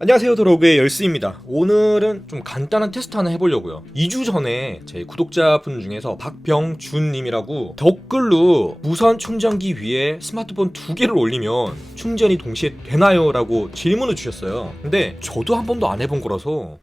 안녕하세요 도로그의 열스입니다. 오늘은 좀 간단한 테스트 하나 해보려고요. 2주 전에 제 구독자분 중에서 박병준님이라고 댓글로 무선 충전기 위에 스마트폰 두 개를 올리면 충전이 동시에 되나요? 라고 질문을 주셨어요. 근데 저도 한 번도 안 해본 거라서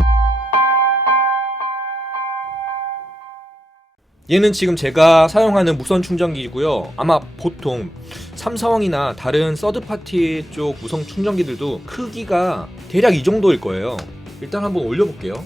얘는 지금 제가 사용하는 무선 충전기이고요. 아마 보통 삼성이나 다른 서드파티 쪽 무선 충전기들도 크기가 대략 이 정도일 거예요. 일단 한번 올려볼게요.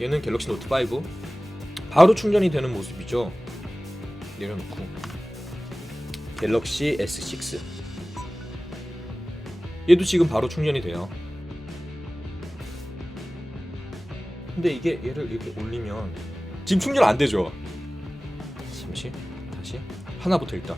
얘는 갤럭시 노트 5. 바로 충전이 되는 모습이죠. 내려놓고 갤럭시 S6. 얘도 지금 바로 충전이 돼요. 근데 이게 얘를 이렇게 올리면 지금 충전 안 되죠? 잠시 다시 하나부터 일단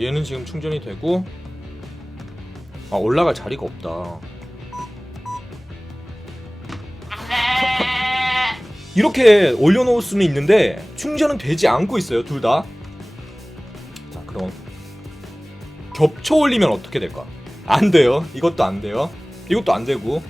얘는 지금 충전이 되고 아 올라갈 자리가 없다. 이렇게 올려놓을 수는 있는데 충전은 되지 않고 있어요 둘 다 자 그럼 겹쳐 올리면 어떻게 될까? 안 돼요. 이것도 안 돼요. 이것도 안 되고.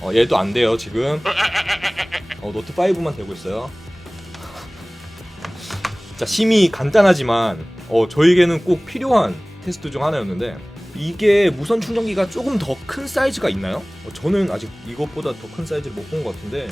어 얘도 안 돼요 지금. 어 노트 5만 되고 있어요 자 심이 간단하지만 어, 저에게는 꼭 필요한 테스트 중 하나였는데 이게 무선 충전기가 조금 더 큰 사이즈가 있나요? 어, 저는 아직 이것보다 더 큰 사이즈를 못 본 것 같은데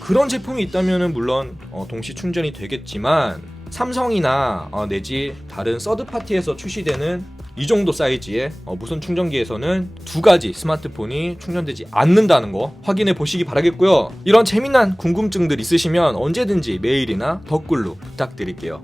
그런 제품이 있다면 물론 어, 동시 충전이 되겠지만 삼성이나 어, 내지 다른 서드 파티에서 출시되는 이 정도 사이즈의 어, 무선 충전기에서는 두 가지 스마트폰이 충전되지 않는다는 거 확인해 보시기 바라겠고요. 이런 재미난 궁금증들 있으시면 언제든지 메일이나 댓글로 부탁드릴게요.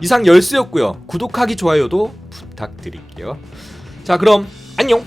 이상 열쇠였고요. 구독하기 좋아요도 부탁드릴게요. 자 그럼 안녕.